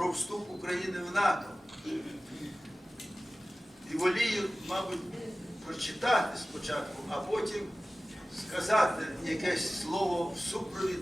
про вступ України в НАТО. І волію, мабуть, прочитати спочатку, а потім сказати якесь слово в супровід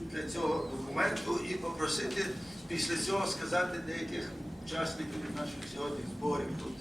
для цього документу і попросити після цього сказати деяких учасників наших сьогодні зборів тут.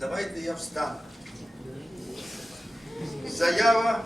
Давайте я встану. Заява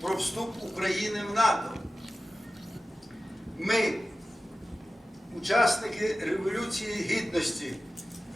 про вступ України в НАТО. Ми, учасники Революції Гідності,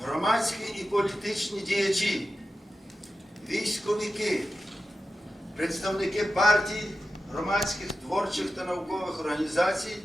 громадські і політичні діячі, військовики, представники партій, громадських, творчих та наукових організацій,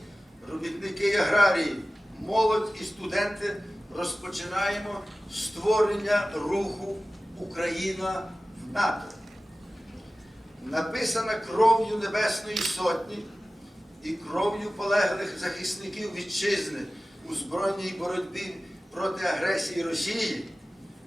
робітники аграрії, молодь і студенти розпочинаємо створення руху Україна в НАТО. Написана кров'ю Небесної Сотні і кров'ю полеглих захисників вітчизни у збройній боротьбі проти агресії Росії,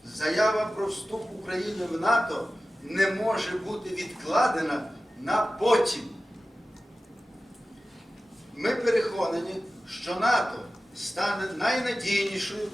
заява про вступ України в НАТО не може бути відкладена на потім. Ми переконані, що НАТО стане найнадійнішою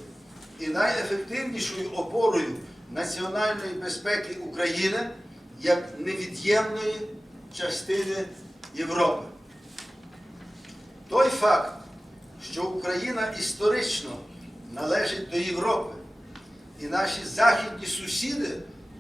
і найефективнішою опорою національної безпеки України як невід'ємної частини Європи. Той факт, що Україна історично належить до Європи, і наші західні сусіди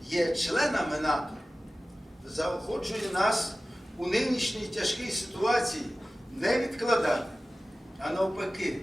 є членами НАТО, заохочує нас у нинішній тяжкій ситуації не відкладати, а навпаки,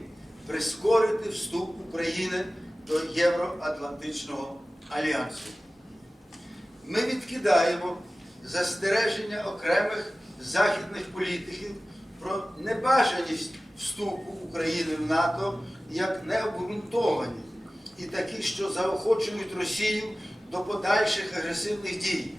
прискорити вступ України до Євроатлантичного альянсу. Ми відкидаємо застереження окремих західних політиків про небажаність вступу України в НАТО як необґрунтовані і такі, що заохочують Росію до подальших агресивних дій.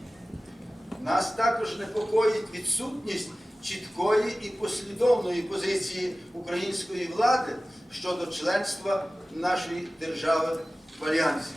Нас також непокоїть відсутність чіткої і послідовної позиції української влади щодо членства нашої держави в Альянсі.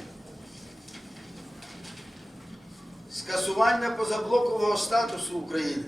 Скасування позаблокового статусу України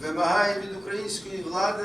вимагає від української влади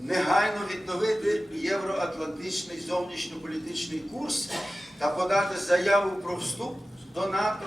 негайно відновити євроатлантичний зовнішньополітичний курс та подати заяву про вступ до НАТО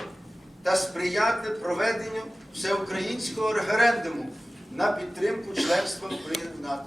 та сприяти проведенню всеукраїнського референдуму на підтримку членства України в НАТО.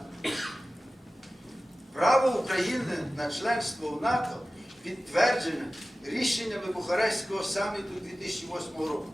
Право України на членство в НАТО підтверджене рішеннями Бухарестського саміту 2008 року.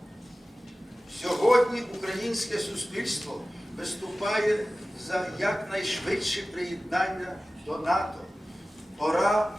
Сьогодні українське суспільство виступає за якнайшвидше приєднання до НАТО. Пора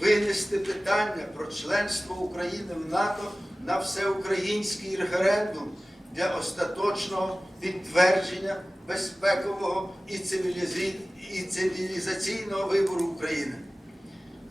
винести питання про членство України в НАТО на всеукраїнський референдум для остаточного підтвердження безпекового і цивілізаційного вибору України.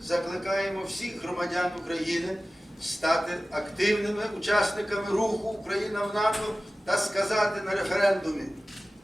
Закликаємо всіх громадян України стати активними учасниками руху Україна в НАТО та сказати на референдумі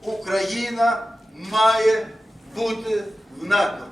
Україна має бути в НАТО.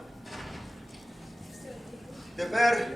Тепер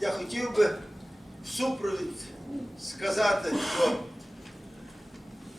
я хотів би в супровід сказати, що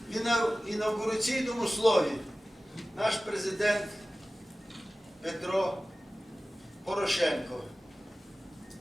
в інавгураційному слові наш президент Петро Порошенко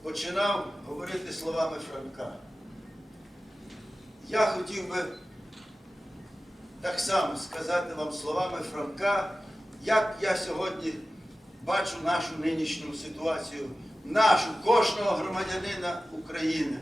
починав говорити словами Франка. Я хотів би так само сказати вам словами Франка, як я сьогодні бачу нашу нинішню ситуацію, нашу, кожного громадянина України.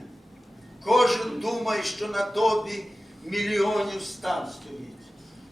Кожен думає, що на тобі мільйонів стан стоїть,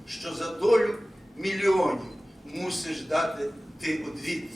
що за долю мільйонів мусиш дати ти одвіт.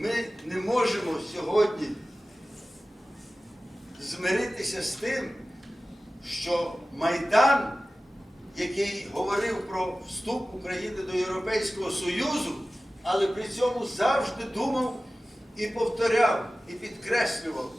Ми не можемо сьогодні змиритися з тим, що Майдан, який говорив про вступ України до Європейського Союзу, але при цьому завжди думав і повторяв, і підкреслював,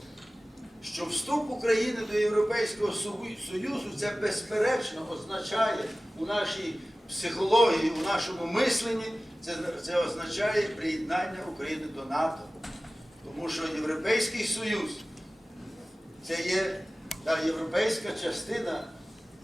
що вступ України до Європейського Союзу це безперечно означає у нашій психології, у нашому мисленні, це, це означає приєднання України до НАТО. Тому що Європейський Союз це є та європейська частина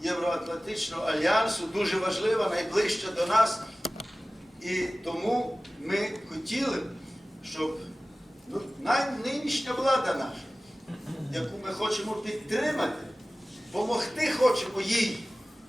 Євроатлантичного альянсу, дуже важлива, найближча до нас. І тому ми хотіли, щоб ну, нинішня влада наша, яку ми хочемо підтримати, допомогти хочемо їй,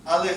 але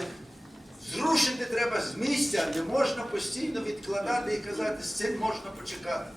зрушити треба з місця, не можна постійно відкладати і казати, з цим можна почекати.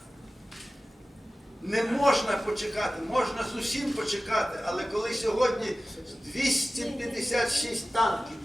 Не можна почекати, можна з усім почекати, але коли сьогодні 256 танків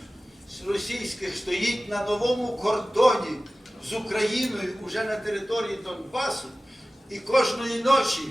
російських стоїть на новому кордоні з Україною уже на території Донбасу, і кожної ночі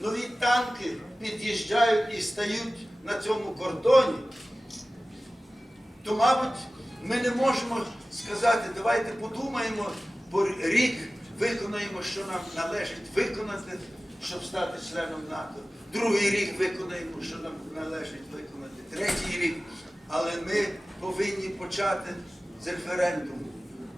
нові танки під'їжджають і стають на цьому кордоні, то, мабуть, ми не можемо сказати, давайте подумаємо, бо рік виконаємо, що нам належить виконати, щоб стати членом НАТО. Другий рік виконаємо, що нам належить виконати. Третій рік. Але ми повинні почати з референдуму.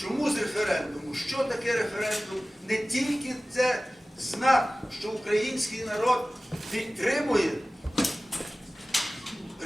Чому з референдуму? Що таке референдум? Не тільки це знак, що український народ підтримує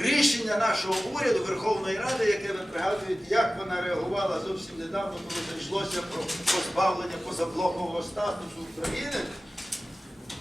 рішення нашого уряду Верховної Ради, яке ви пригадуєте, як вона реагувала зовсім недавно, коли зайшлося про позбавлення позаблокового статусу України.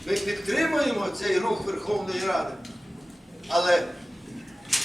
Ми підтримуємо цей рух Верховної Ради. Але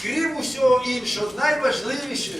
крім усього іншого, найважливіше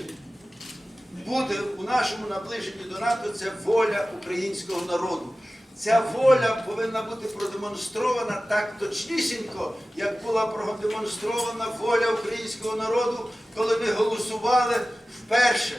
буде у нашому наближенні до НАТО це воля українського народу. Ця воля повинна бути продемонстрована так точнісінько, як була продемонстрована воля українського народу, коли ми голосували вперше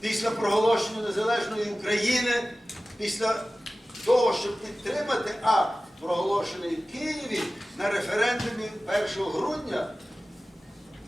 після проголошення незалежної України, після того, щоб підтримати акт, проголошений в Києві на референдумі 1 грудня.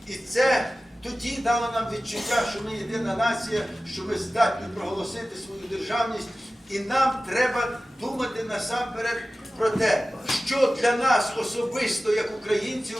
І це тоді дало нам відчуття, що ми єдина нація, що ми здатні проголосити свою державність. І нам треба думати насамперед про те, що для нас особисто, як українців,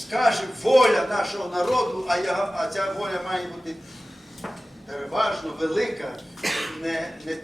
скаже воля нашого народу, а, я, а ця воля має бути переважно велика, не, не 51%,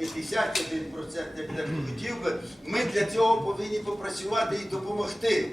як дехто хотів би. Ми для цього повинні попрацювати і допомогти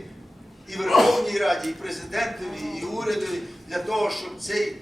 і Верховній Раді, і президентові, і урядові для того, щоб цей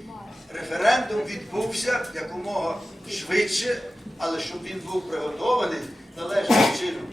референдум відбувся якомога швидше, але щоб він був приготований належним чином.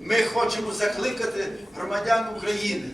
Ми хочемо закликати громадян України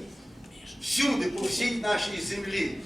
всюди, по всій нашій землі,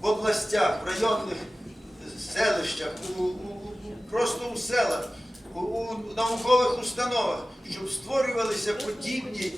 в областях, в районних селищах, у, у- просто у селах, у, у наукових установах, щоб створювалися подібні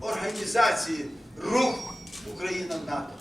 організації рух Україна НАТО.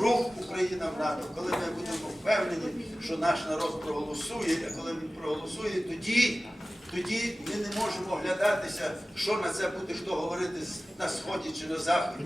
Рух Україна в НАТО, коли ми будемо впевнені, що наш народ проголосує, а коли він проголосує, тоді, тоді ми не можемо оглядатися, що на це буде хто говорити на сході чи на заході.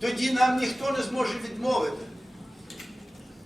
Тоді нам ніхто не зможе відмовити.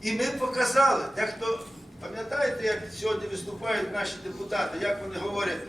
І ми показали, дехто, пам'ятаєте, як сьогодні виступають наші депутати, як вони говорять,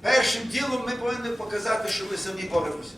першим ділом ми повинні показати, що ми самі боремося.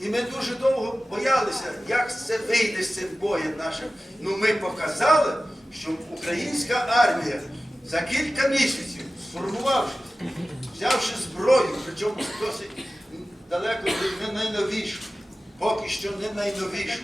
І ми дуже довго боялися, як це вийде з цим боєм нашим. Ну ми показали, що українська армія за кілька місяців, сформувавшись, взявши зброю, причому досить далеко не найновішу, поки що не найновішу,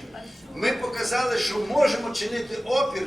ми показали, що можемо чинити опір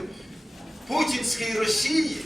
путінській Росії,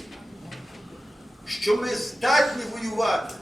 що ми здатні воювати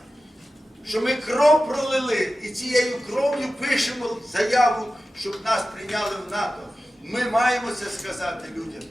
що ми кров пролили і цією кров'ю пишемо заяву, щоб нас прийняли в НАТО. Ми маємо це сказати людям.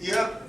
І я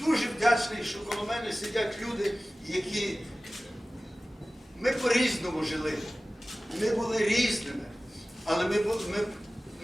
дуже вдячний, що коло мене сидять люди, які ми по-різному жили. Ми були різними. Але ми, ми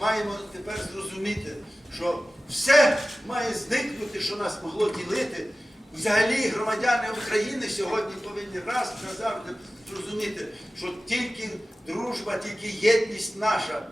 маємо тепер зрозуміти, що все має зникнути, що нас могло ділити. Взагалі громадяни України сьогодні повинні раз назавжди зрозуміти, що тільки дружба, тільки єдність наша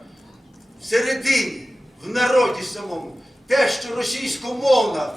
всередині, в народі самому, те, що російськомовна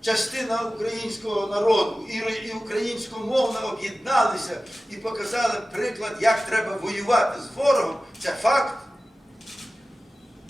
частина українського народу і, українськомовна об'єдналися і показали приклад, як треба воювати з ворогом, це факт.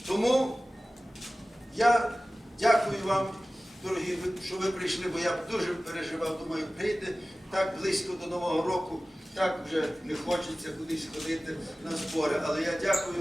Тому я дякую вам, дорогі, що ви прийшли, бо я дуже переживав, думаю, прийде так близько до Нового року. так вже не хочеться кудись ходити на збори. Але я дякую,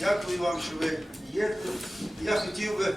дякую вам, що ви є тут. Я хотів би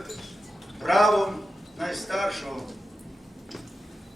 правом найстаршого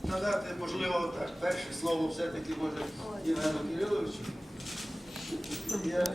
надати, можливо, так, перше слово все-таки може Євгену Кириловичу. Я,